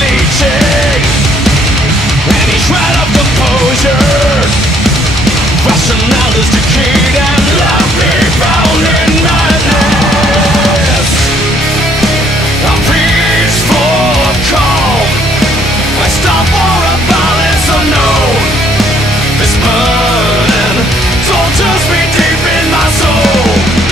legion